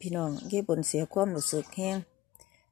พี่น้องเย่บนเสียความรู้สึกแห้ง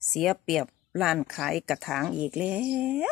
เสียเปรียบร้านขายกระถางอีกแล้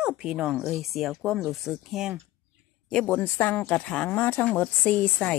ว พี่น้องเอ้ยเสียความรู้สึกแห้งเย่บนสั่งกระถางมาทั้งหมดสี่ใส่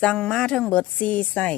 สั่งมาทั้งหมดสี่ใส่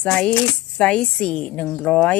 ไซส์ไซส์สี่หนึ่งร้อย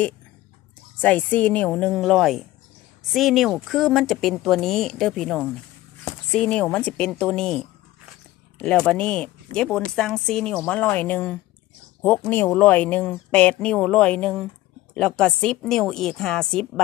ใส่สี่นิ้วหนึ่งร้อยสี่นิ้วคือมันจะเป็นตัวนี้เด้อพี่น้องสี่นิ้วมันจะเป็นตัวนี้ แล้ววันนี้ยายบุญสั่งสี่นิ้วมาลอยหนึ่ง หกนิ้วลอยหนึ่งแปดนิ้วลอยหนึ่งแล้วก็สิบนิ้วอีกห้าสิบใบ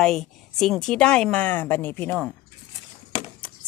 สิ่งที่ได้มาบัดนี้พี่น้อง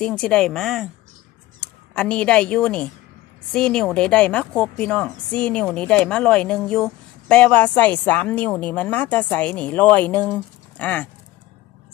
สิ่งที่ได้มา อันนี้ได้อยู่นี่สี่นิ้วได้ได้มาครบพี่น้องสี่นิ้วนี่ได้มาลอยหนึ่งอยู่ แต่ว่าใส่สามนิ้วนี่มันมาจะใส่นี่ลอยหนึ่งอะ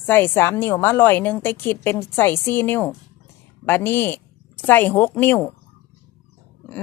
ใส่สามนิ้วมาลอยหนึ่งแต่คิดเป็นใส่สี่นิ้วบัดนี้ใส่หกนิ้ว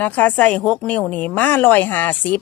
นะคะใส่หกนิ้วนี่มาลอยหาสิบ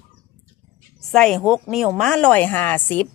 ใส่หกนิ้วมาลอยหาสิบ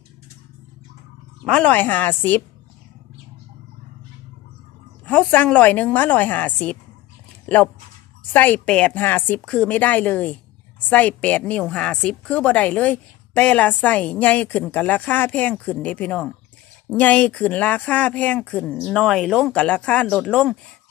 มาลอยหาสิบเขาสั่งลอยหนึ่งมาลอยหาสิบเราใส่แปดหาสิบคือไม่ได้เลย ใส่แปดนิ้วหาสิบคือบ่ได้เลย แต่ละใส่ใหญ่ขึ้นกับราคาแพงขึ้นเด้พี่น้องใหญ่ขึ้นราคาแพงขึ้นน้อยลงกับราคาลดลง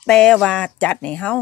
แต่ว่าจัดในเฮา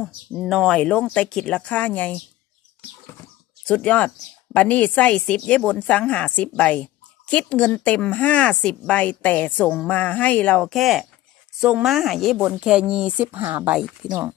หน่อยลงแต่คิดราคาใหญ่สุดยอด บันนี้ใส่สิบเย้บนสังหาสิบใบ คิดเงินเต็มห้าสิบใบ แต่ส่งมาให้เราแค่ ส่งมาหาเย้บนแค่ยี่สิบห้าใบพี่น้อง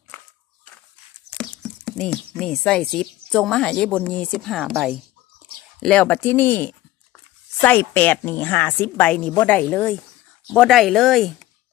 นี่นี่ใส่สิบส่งมาหาเย้บนยี่สิบห้าใบ แล้วบัดที่นี่ใส่แปดนี่หาสิบใบนี่บ่ได้เลยบ่ได้เลย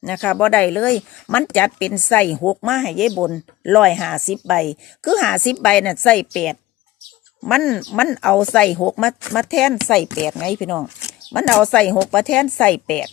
นะคะบ่ได้เลย มันจัดเป็นใส่หกมาให้ยายบนร้อยหาสิบใบ คือหาสิบใบน่ะใส่แปด มันมันเอาใส่หกมามาแทนใส่แปดไงพี่น้อง มันเอาใส่หกมาแทนใส่แปด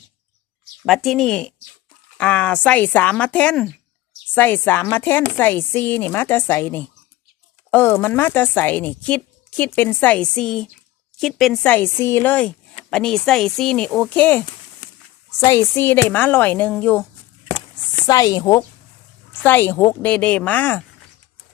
บัดที่นี่อ่าใส่สามมาแทนใส่สามมาแทนใส่สี่นี่มาจะใส่นี่ เออ มันมาจะใส่นี่ คิดคิดเป็นใส่สี่คิดเป็นใส่สี่เลยปันนี้ใส่สี่นี่โอเคใส่ซีได้มาลอยหนึ่งอยู่ใส่หกใส่หกได้ได้มา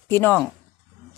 พี่น้อง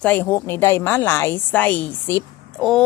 ใส่หกนี่ได้มาหลายใส่สิบโอ้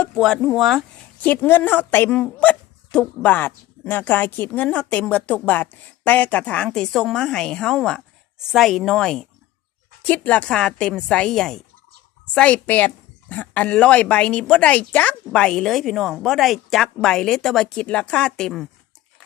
ยปวดหัว คิดเงินเขาเต็มเบิดทุกบาทนะคะคิดเงินเขาเต็มเบิดทุกบาท แต่กระถางที่ส่งมาให้เฮาอะใส่น้อย คิดราคาเต็มไซส์ใหญ่ใส่แปดอันร้อยใบนี่บ่ได้จักใบเลยพี่น้องบ่ได้จักใบเลยแต่ว่าคิดราคาเต็ม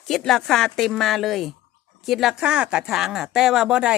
คิดราคาเต็มมาเลย คิดราคากระถางอะ แต่ว่าบ่ได้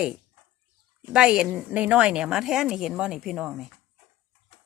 ได้เห็นในน้อยเนี่ยมาแทนนี่เห็นบ่นี่พี่น้องนี่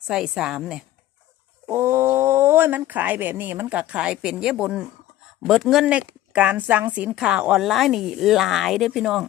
ใส่สามเนี่ย โอ้ยมันขายแบบนี้ มันก็ขายเป็นเยอะบน เบิดเงินในการสั่งสินค้าออนไลน์นี่หลายเด้พี่น้อง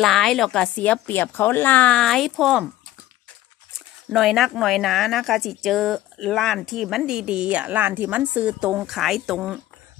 หลายแล้วก็เสียเปรียบเขาหลายพร้อมหน่อยนักหน่อยหนานะคะที่เจอร้านที่มันดีๆอะร้านที่มันซื้อตรงขายตรง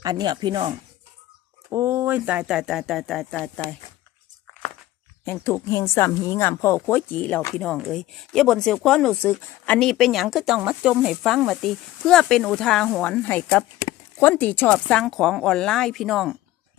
อันเนี้ยพี่น้อง โอ้ยตายตายตายตายตายตายตาย แห่งถูกแห่งซ้ำหีงามพ่อโคยจีเราพี่น้องเอ้ยอย่าบนเสียความรู้สึก อันนี้เป็นอย่างก็ต้องมาจมให้ฟังมาติเพื่อเป็นอุทาหรณ์ให้กับคนที่ชอบสั่งของออนไลน์พี่น้อง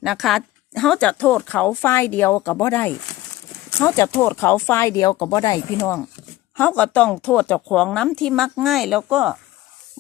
นะคะเขาจะโทษเขาฝ่ายเดียวกับบ่ได้เขาจะโทษเขาฝ่ายเดียวกับบ่ได้พี่น้องเขาก็ต้องโทษเจ้าของน้ำที่มักง่าย แล้วก็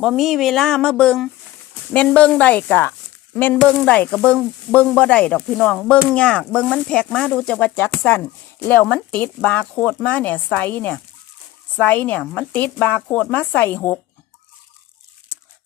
บ่มีเวลามาเบิงแม่นเบิงได้กะ แม่นเบิ่งได้ก็เบิ่งเบิ่งบ่ได้ดอกพี่น้อง เบิ่งยาก เบิ่งมันแพกมาดูจะว่าจักสั้นแล้วมันติดบาร์โคดมาเนี่ยไซส์เนี่ยไซส์เนี่ย มันติดบาร์โคดมาใส่หก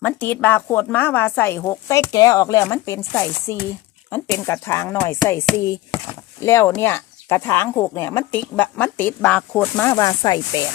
มันติดบาร์โคดมาว่าใส่หกแต่แกออกแล้วมันเป็นใส่ซีมันเป็นกระถางหน่อยใส่ซีแล้วเนี่ย กระถางหกเนี่ย มันติดมันติดบาร์โคดมาว่าใส่แปด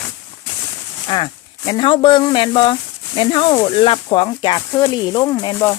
อะแม่นเฮาเบิ่งแม่นบ่แม่นเฮารับของจากเคอรี่ลงแม่นบ่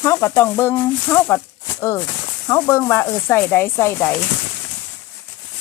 เขาก็ต้องเบิงเขาก็เออเขาเบิงว่าเออใส่ใดใส่ใด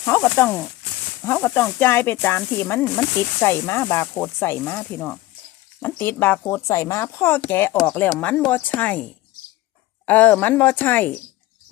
เขาก็ต้องเขาก็ต้องจ่ายไปตามที่มันมันติดใส่มาบาโคดใส่มาพี่น้องมันติดบาโคดใส่มาพ่อแกะออกแล้วมันบ่ใช่เออ มันบ่ใช่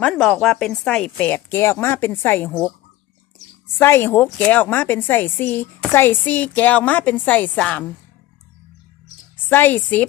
มันบอกว่าเป็นไส้แปดแกออกมาเป็นไส้หกไส้หกแกออกมาเป็นไส้สี่ไส้สี่แกออกมาเป็นไส้สามไส้สิบ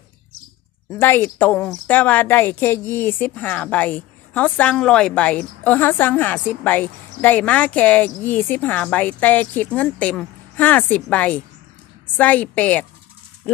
ได้ตรง แต่ว่าได้แค่ยี่สิบห้าใบเขาสั่งร้อยใบเออเขาสั่งห้าสิบใบ ได้มาแค่ยี่สิบห้าใบ แต่คิดเงินเต็มห้าสิบใบใส่แปด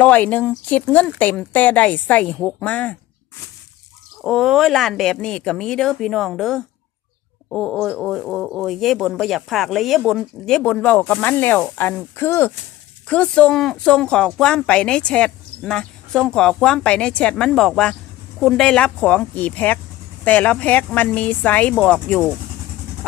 ร้อยหนึ่งคิดเงินเต็ม แต่ได้ใส่หกมาโอ้ยร้านแบบนี้ก็มีเด้อพี่น้องเด้อโอ้ยโอ้ยโอ้ยโอ้ยโอ้ยเย่บนบ่อยากพากเลยเย่บนเย่บนเว้ากับมันแล้ว อันคือ คือส่งส่งขอความไปในแชทนะ ส่งขอความไปในแชทมันบอกว่า คุณได้รับของกี่แพ็คแต่ละแพ็คมันมีไซส์บอกอยู่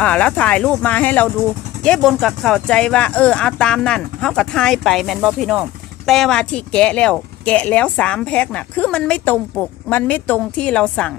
อ่าแล้วถ่ายรูปมาให้เราดูเย้บนกับเข้าใจว่าเออเอาตามนั่นเขาก็ถ่ายไปแมนบอพี่น้องแต่ว่าที่แกะแล้ว แกะแล้วสามแพ็คน่ะ คือมันไม่ตรงปก มันไม่ตรงที่เราสั่ง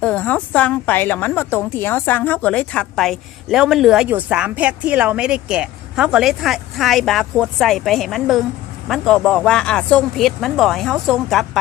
เออเขาสั่งไปแล้วมันมาตรงที่เขาสั่งเขาก็เลยทักไป แล้วมันเหลืออยู่สามแพ็คที่เราไม่ได้แกะเขาก็เลยถ่ายถ่ายบาร์โค้ดใส่ไปให้มันเบิง มันก็บอกว่าอ่าส่งผิดมันบอกให้เขาส่งกลับไป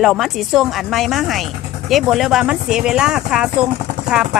เรามันสิส่งอันใหม่มาให้เจ๊บอกเลยว่ามันเสียเวลาค่าส่งค่าไป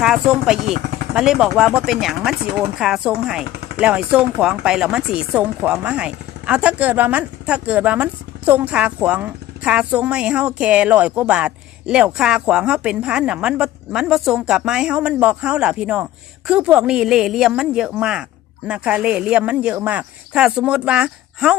ค่าส่งไปอีก มันเลยบอกว่าว่าเป็นอย่างมันสิโอนค่าส่งให้แล้วให้ส่งของไปแล้วมันสิส่งของมาให้เอาถ้าเกิดว่ามันถ้าเกิดว่ามันส่งค่าของค่าส่งไม่เฮาแค่ร้อยกว่าบาท แล้วค่าขวางเฮาเป็นพันน่ะมันบ่มันบ่ส่งกลับมาให้เฮามันบอกเฮาล่ะพี่น้องคือพวกนี้เล่เหลี่ยมมันเยอะมาก นะคะ เล่เหลี่ยมมันเยอะมาก ถ้าสมมติว่าเฮา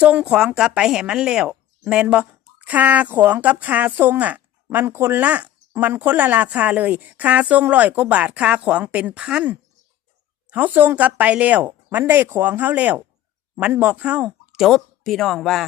ส่งของกลับไปให้มันแล้วแมนบ่ค่าของกับค่าส่งอะ มันคนละ มันคนละราคาเลย ค่าส่งร้อยกว่าบาทค่าของเป็นพันเฮาส่งกลับไปแล้ว มันได้ของเฮาแล้ว มันบอกเฮาจบพี่น้องว่า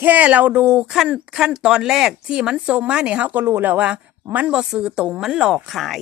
แค่เราดูขั้นขั้นตอนแรกที่มันส่งมาเนี่ยเขาก็รู้แล้วว่า มันบ่ซื้อตรงมันหลอกขาย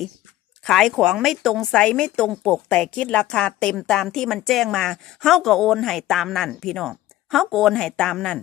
ขายของไม่ตรงไซส์ไม่ตรงปกแต่คิดราคาเต็มตามที่มันแจ้งมาเขาก็โอนให้ตามนั่นพี่น้องเขาก็โอนให้ตามนั่น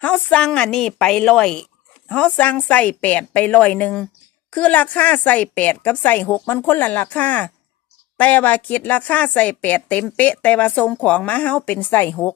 เขาสั่งอันนี้ไปร้อยเขาสั่งใส่แปดไปร้อยหนึ่งคือราคาใส่แปดกับใส่หกมันคนละราคาแต่ว่าคิดราคาใส่แปดเต็มเป๊ะ แต่ว่าส่งของมาเฮาเป็นใส่หก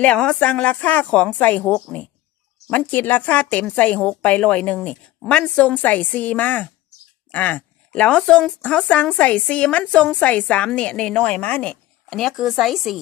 แล้วเขาสั่งราคาของใส่หกนี่ มันคิดราคาเต็มใส่หกไปร้อยหนึ่งนี่ มันทรงใส่ซีมา อ่าแล้วเขาทรงเขาสั่งใส่ซีมันทรงใส่สามเนี่ยในน้อยมาเนี่ย อันนี้คือไซส์สี่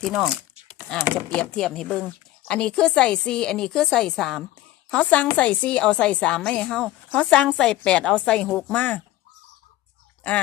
พี่น้องอ่าจะเปรียบเทียบให้เบิงอันนี้คือใส่ซีอันนี้คือใส่สามเขาสั่งใส่ซีเอาใส่สามไม่ให้เขาเขาสั่งใส่แปดเอาใส่หกมาอ่า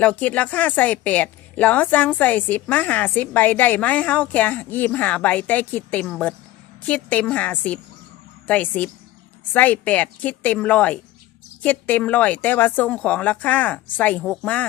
เราคิดราคาใส่แปดเราสั่งใส่สิบมาหาสิบใบได้ไหมเฮาแค่ยี่มหาใบแต่คิดเต็มเบิด คิดเต็มหาสิบใส่สิบใส่แปดคิดเต็มร้อย คิดเต็มร้อยแต่ว่าทรงของราคาใส่หกมา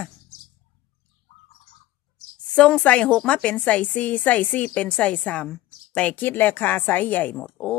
ทรงใส่หกมาเป็นใส่สี่ใส่สี่เป็นใส่สามแต่คิดราคาไซส์ใหญ่หมด โอ้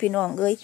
พี่น้องเอ้ย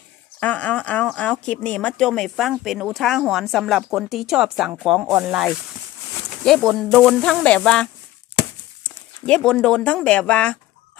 เอาเอาเอาเอาคลิปนี้มาจมให้ฟังเป็นอุทาหรณ์สำหรับคนที่ชอบสั่งของออนไลน์เย้บนโดนทั้งแบบว่าเย้บนโดนทั้งแบบว่า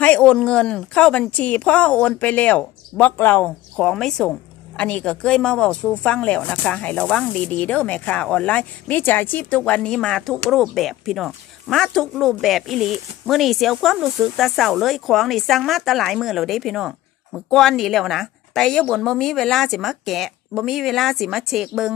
ให้โอนเงินเข้าบัญชีพ่อโอนไปแล้วบล็อกเราของไม่ส่ง อันนี้ก็เคยมาบอกสู่ฟังแล้วนะคะให้ระวังดีๆเด้อแม่ค้าออนไลน์มีจ่ายชีพทุกวันนี้มาทุกรูปแบบพี่น้องมาทุกรูปแบบอิลีเมื่อนี่เสียวความรู้สึกตาเศร้าเลยของนี่สั่งมาแตหลายมือแล้วเด้พี่น้องมือก้อนนี่แล้วนะแต่ยบ่นบ่มีเวลาสิมาแกะบ่มีเวลาสิมาเช็คเบิง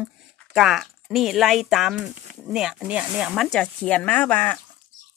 กะนี่ไล่ตามเนี่ยเนี่ยเนี่ยมันจะเขียนมาว่า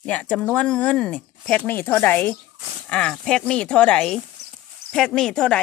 เนี่ยจำนวนเงินนี่แพ็กนี่เท่าใดอ่าแพ็กนี่เท่าใดแพ็กนี่เท่าใด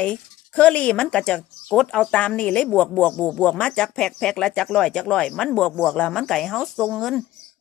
เคอรี่มันก็จะ กดเอาตามนี่เลยบวกบวกบวกบวกมาจากแพกแพ็กละจากร้อยจากร้อย มันบวกบวกแล้วมันไก่เฮาส่งเงิน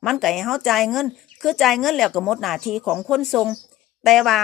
มันไก่เฮาจ่ายเงิน คือจ่ายเงินแล้วก็หมดหน้าที่ของคนส่งแต่ว่า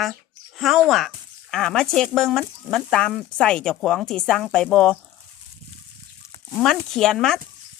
เฮาอะ อ่ามาเช็คเบิ้งมันมันตามใส่เจ้าของที่สั่งไปบอมันเขียนมา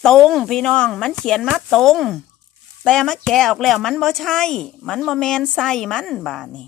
ตรงพี่น้อง มันเขียนมาตรง แต่มาแกะออกแล้วมันบ่ใช่ มันบ่แมนใส่มันบานี่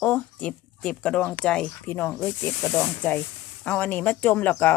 โอ้จ็บจ็บกระดองใจ พี่น้องเอ้ยจ็บกระดองใจ เอาอันนี้มาจมแล้วก็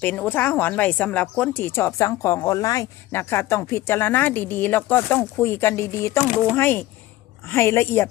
เป็นอุทาหรณ์ไว้สำหรับคนที่ชอบสั่งของออนไลน์นะคะ ต้องพิจารณาดีๆ แล้วก็ต้องคุยกันดีๆ ต้องดูให้ให้ละเอียด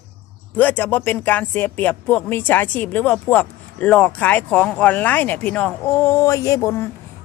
เพื่อจะบ่เป็นการเสียเปรียบพวกมิจฉาชีพ หรือว่าพวกหลอกขายของออนไลน์เนี่ยพี่น้องโอ้ยเย่บน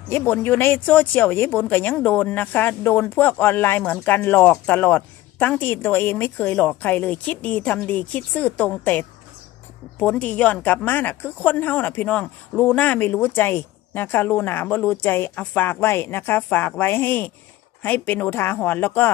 เย่บนอยู่ในโซเชียลเย่บนก็ยังโดนนะคะ โดนพวกออนไลน์เหมือนกันหลอกตลอด ทั้งที่ตัวเองไม่เคยหลอกใครเลยคิดดีทำดีคิดซื่อตรงแต่ ผลที่ย้อนกลับมาน่ะ คือคนเฮาน่ะ พี่น้อง รู้หน้าไม่รู้ใจนะคะ รู้หนาบ่รู้ใจเอาฝากไว้นะคะ ฝากไว้ให้ ให้เป็นอุทาหรณ์แล้วก็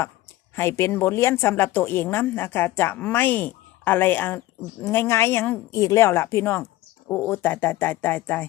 ให้เป็นบทเรียนสำหรับตัวเองนะนะคะ จะไม่อะไรง่ายๆอย่างอีกแล้วล่ะ พี่น้องโอ้โอ้ตายตายตายตายตาย